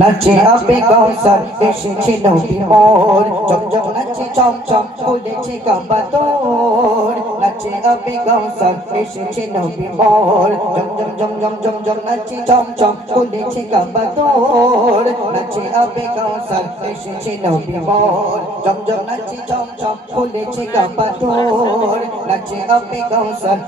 নাচে আবে কৌসার এসেছে নবী মোর। চমচম নাচে চমচম খুলেছে কাবা তোর নাচে আবে কৌসার এসেছে নবী মোর। জমজম জমজম জমজম নাচে চমচম খুলেছে কাবা তোর নাচে আবে কৌসার এসেছে নবী মোর। জমজম নাচে চমচম খুলেছে কাবা তোর নাচে আবে কৌসার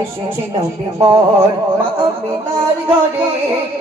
এসেছে নবী মোর মা আমিনার ঘরে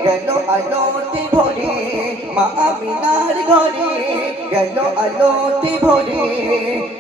গেল আলোতে ভরে? মা আমিনার ঘরে গেল আলোতে ভরে?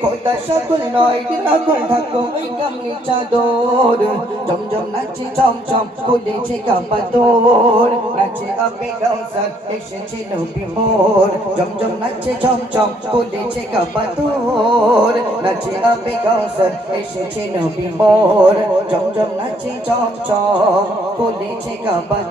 কোথা সকল নয় নকল থাকো ওই কামনি চাদর? জমজম নাচে চমচম খুলেছে কাপা তোর। নাচে আবে কাউসার এসেছে নবী মোর জমজম নাচে চমচম খুলেছে কাপা তোর নাচে আবে কাউসার এসেছে নবী মোর জমজম নাচে চমচম খুলেছে কাপা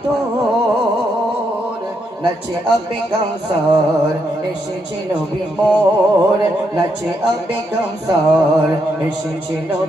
তোর নাচে আবে কাউসার এসেছে নবী মোর নাচে আবে কাউসার এসেছে